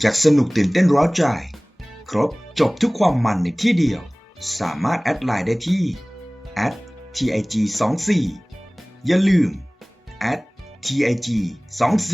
อยากสนุกตื่นเต้นร้าวใจ ครบจบทุกความมันในที่เดียว สามารถแอดไลน์ได้ที่ @tig 2 4 อย่าลืม @tig 2 4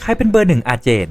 ใครเป็นเบอร์หนึ่งอาเจน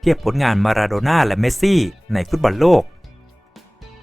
เทียบผลงานมาราโดน่าและเมสซี่ในฟุตบอลโลก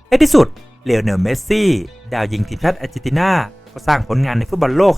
ในที่สุดเลโอเนลเมสซี่ ดาวยิงทีมชาติอาร์เจนตินาก็สร้างผลงานในฟุตบอลโลก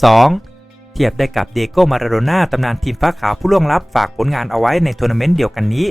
2022 เทียบได้กับเดโก้มาราโดน่าตำนานทีมฟ้าขาวผู้ล่วงลับฝากผลงานเอาไว้ในทัวร์นาเมนต์เดียวกันนี้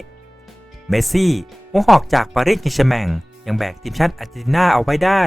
เมสซี่หัวหอกจากปารีสแชร์แมงยังแบกทีมชาติอาร์เจนตินาเอาไว้ได้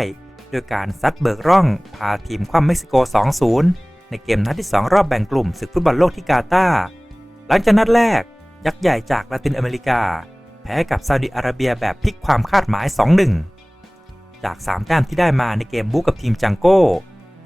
โดยการซัดเบิกร่อง พาทีมคว่ำเม็กซิโก 2-0 ในเกมนัดที่ 2 รอบแบ่งกลุ่มศึกฟุตบอลโลกที่กาตาร์หลังจากนัดแรก ยักษ์ใหญ่จากลาตินอเมริกา แพ้กับซาอุดิอาระเบียแบบพลิกความคาดหมาย 2-1 จาก 3 แต้มที่ได้มาในเกมบุกกับทีมจังโก้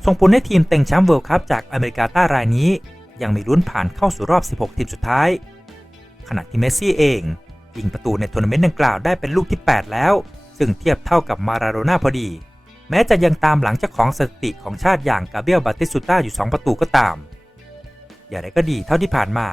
ส่งผลให้ทีมเต็งแชมป์เวิลด์คัพจากอเมริกาใต้รายนี้ ยังมีลุ้นผ่านเข้าสู่รอบ 16 ทีมสุดท้าย ขณะที่เมสซี่เองยิงประตูในทัวร์นาเมนต์ดังกล่าวได้เป็นลูกที่ 8 แล้ว ซึ่งเทียบเท่ากับมาราโดน่าพอดี แม้จะยังตามหลังเจ้าของสถิติของชาติอย่างกาเบียลบาติสตูต้าอยู่ 2 ประตูก็ตาม อย่างไรก็ดีเท่าที่ผ่านมา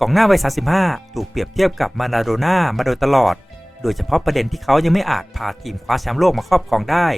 กองหน้าวัย 35 ถูกเปรียบเทียบกับมาราโดน่ามาโดยตลอด โดยเฉพาะประเด็นที่เขายังไม่อาจพาทีมคว้าแชมป์โลกมาครอบครองได้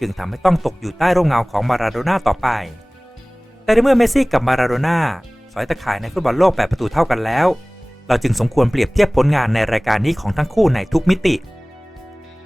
จึงทำให้ต้องตกอยู่ใต้ร่มเงาของมาราโดน่าต่อไป แต่ในเมื่อเมสซี่กับมาราโดน่าสอยตะข่ายในฟุตบอลโลก8ประตูเท่ากันแล้ว เราจึงสมควรเปรียบเทียบผลงานในรายการนี้ของทั้งคู่ในทุกมิติ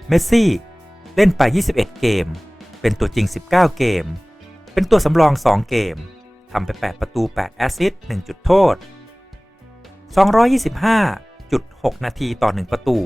เมสซี่เล่นไป 21 เกม เป็นตัวจริง 19 เกม เป็นตัวสำรอง 2 เกม ทำไป 8 ประตู 8 แอสซิสต์ 1 จุดโทษ 225.6 นาทีต่อ 1 ประตู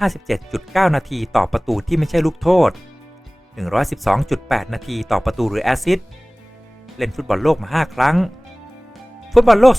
257.9 นาทีต่อประตูที่ไม่ใช่ลูกโทษ 112.8 นาทีต่อประตูหรือแอสซิสต์เล่นฟุตบอลโลกมา 5 ครั้ง ฟุตบอลโลก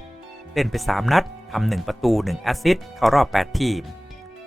2006 เล่นไป 3 นัดทำ1ประตู 1 แอสซิสต์เข้ารอบ 8 ทีม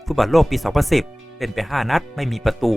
ฟุตบอลโลกปี 2010 เล่นไป 5 นัดไม่มีประตู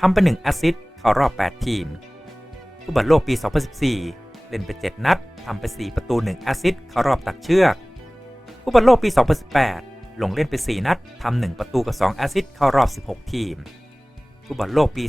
ทำไป 1 แอสซิสต์เข้ารอบ 8 ทีม ฟุตบอลโลกปี 2014 เล่นไป 7 นัดทำไป 4 ประตู 1 แอสซิสต์เข้ารอบตัดเชือก ฟุตบอลโลกปี 2018 ลงเล่นไป 4 นัดทำ1ประตูกับ 2 แอสซิสต์เข้ารอบ 16 ทีม ฟุตบอลโลกปี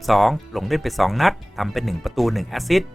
2022 ลงเล่นไป 2 นัดทำเป็น 1 ประตู 1 แอสซิสต์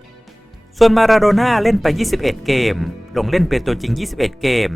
ส่วนมาราโดน่าเล่นไป 21 เกม ลงเล่นเป็นตัวจริง 21 เกม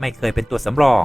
ไม่เคยเป็นตัวสำรอง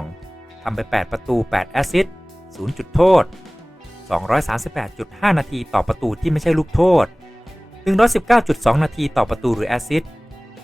ทำไป 8 ประตู 8 แอสซิสต์ 0 จุดโทษ 238.5 นาทีต่อประตูที่ไม่ใช่ลูกโทษ 119.2 นาทีต่อประตูหรือแอสซิสต์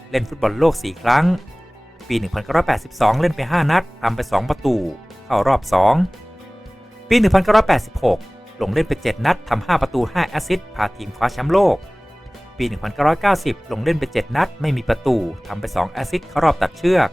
เล่นฟุตบอลโลก 4 ครั้ง ปี 1982 เล่นไป 5 นัดทำไป 2 ประตู เข้ารอบ 2 ปี 1986 ลงเล่นไป 7 นัดทำ5ประตู 5 แอสซิสต์พาทีมคว้าแชมป์โลก ปี 1990 ลงเล่นไป 7 นัด ไม่มีประตูทำไป 2 แอสซิสต์เข้ารอบตัดเชือก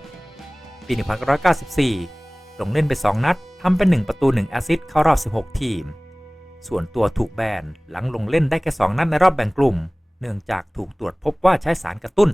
ปี 1994 ลงเล่นไป 2 นัดทำเป็น1ประตู 1 แอสซิสต์เข้ารอบ 16 ทีม ส่วนตัวถูกแบนหลังลงเล่นได้แค่ 2 นัดในรอบแบ่งกลุ่ม เนื่องจากถูกตรวจพบว่าใช้สารกระตุ้น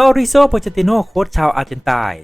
มาริโซโปเชติโนโค้ชชาวอาร์เจนติน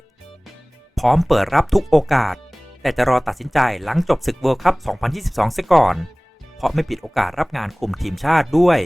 พร้อมเปิดรับทุกโอกาส แต่จะรอตัดสินใจหลังจบศึกเวิลด์คัพ 2022 เสียก่อน เพราะไม่ปิดโอกาสรับงานคุมทีมชาติด้วย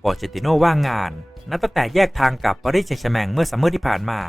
โปเชติโนว่างงาน นับตั้งแต่แยกทางกับปารีสแซงต์แชร์แมงเมื่อซัมเมอร์ที่ผ่านมา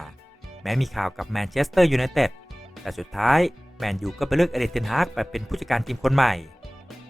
แม้มีข่าวกับแมนเชสเตอร์ยูไนเต็ดแต่สุดท้ายแมนยูก็ไปเลือกเอเดนเทนฮากไปเป็นผู้จัดการทีมคนใหม่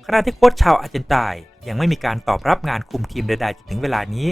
ขณะที่โค้ชชาวอาร์เจนตินยังไม่มีการตอบรับงานคุมทีมใดๆจนถึงเวลานี้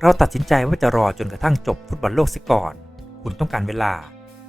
เราตัดสินใจว่าจะรอจนกระทั่งจบฟุตบอลโลกเสียก่อน คุณต้องการเวลา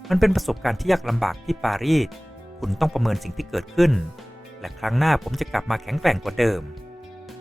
มันเป็นประสบการณ์ที่ยากลำบากที่ปารีส คุณต้องประเมินสิ่งที่เกิดขึ้น และครั้งหน้าผมจะกลับมาแข็งแกร่งกว่าเดิม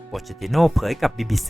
โปเชติโนเผยกับ BBC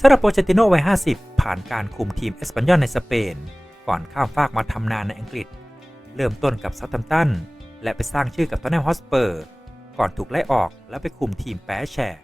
สำหรับโปเชติโนวัย 50 ผ่านการคุมทีมเอสปันยอลในสเปน ก่อนข้ามฟากมาทำนานในอังกฤษ เริ่มต้นกับเซาท์แฮมป์ตัน และไปสร้างชื่อกับทอนแนมฮอสเปอร์ ก่อนถูกไล่ออกแล้วไปคุมทีมแปรแชร์